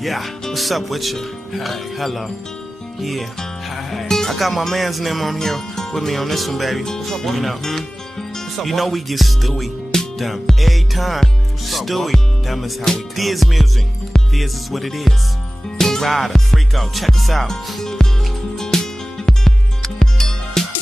Yeah. What's up with you? Hey. Hello. Yeah. Hey. I got my mans name on here with me on this one, baby. What's up, You boy? know, What's up, you boy? know we get Stewie. Dumb. Every time. What's up? Dumb is how we come. Thizz music. This is what it is. Rydah, Freako, check us out.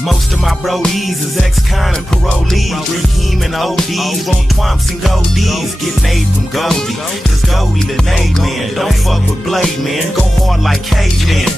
Most of my brodies is ex-con and parolees. Heme and ODs, roll twumps and goldies. Get made from Goldie, cause Goldie the nade man. Don't fuck with Blade man, go hard like caveman.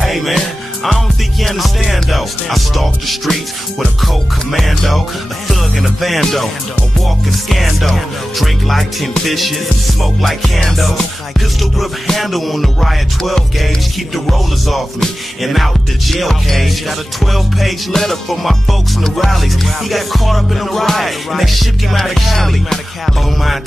Hey man, I don't think you understand though. I stalk the streets with a cold commando, a thug and a vando, a walking scando. Drink like 10 fishes smoke like candles. Pistol grip handle on the riot 12 gauge, keep the rollers off me and out the jail cage. Got a 12 page letter from my folks in the rallies. He got caught up in a riot and they shipped him out of Cali. Beaumont,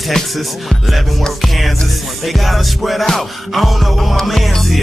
Texas, Leavenworth, Kansas. They got us spread out. I don't know where my man's is.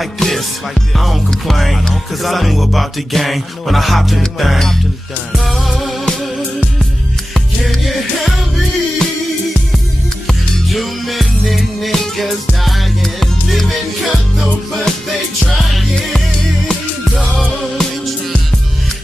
Like this, I don't complain, cause I knew about the game when I hopped in the thing. Can you help me? Too many niggas dying, living cutthroat, but they trying. Lord,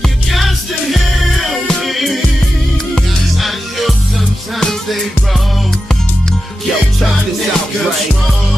you got to help me. I know sometimes they wrong. Yo, check this out, right? strong.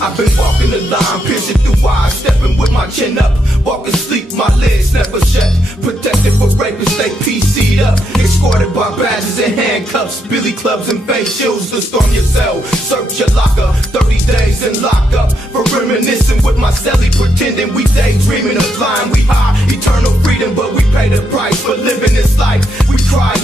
I've been walking the line, piercing through wires, stepping with my chin up, walking sleep, my lids never shut. Protected for rapists, stay PC'd up, escorted by badges and handcuffs, billy clubs and face shields to storm your cell. Search your locker, 30 days in lockup for reminiscing with my celly, pretending we daydreaming of flying. We high, eternal freedom, but we pay the price for living this life. We cry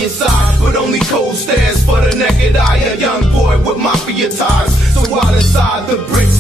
inside, but only cold stares for the naked eye. A young boy with mafia ties. So while inside the bricks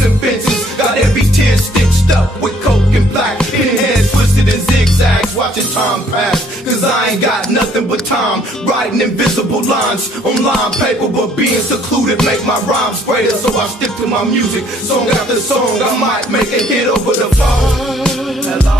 watching time pass. Cause I ain't got nothing but time. Writing invisible lines on line paper, but being secluded make my rhymes greater. So I stick to my music, song after song. I might make a hit over the phone. Hello.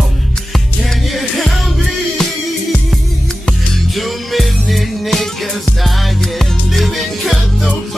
Can you help me? Too many niggas dying, living cutthroat,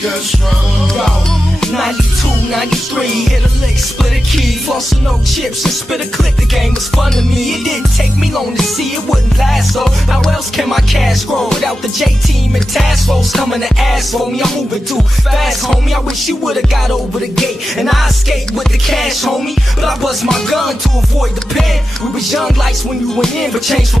strong. Yo, 92, 93, hit a lick, split a key, flossing no chips and spit a clip. The game was fun to me. It didn't take me long to see it wouldn't last. So how else can my cash grow without the J team and task force coming to ask for me? I'm moving too fast, homie. I wish you would've got over the gate and I escaped with the cash, homie. But I bust my gun to avoid the pen. We was young lights when you went in, but change for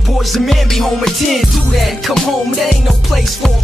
boys and men. Be home at 10, do that, come home. There ain't no place for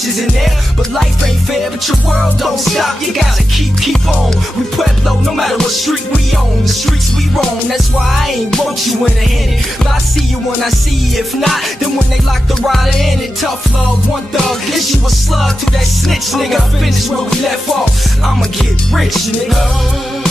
bitches in there. But life ain't fair, but your world don't stop. You gotta keep, keep on. We Pueblo, no matter what street we on, the streets we roam. That's why I ain't wrote you in a hit it. But I see you when I see you. If not, then when they lock the rider in it, tough love, one thug. This you a slug to that snitch, nigga. Finish where we left off. I'ma get rich, nigga.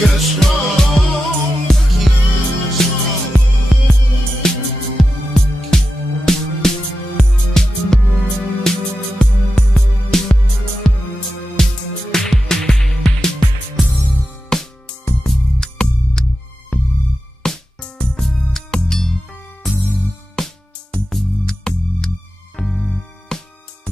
Yes,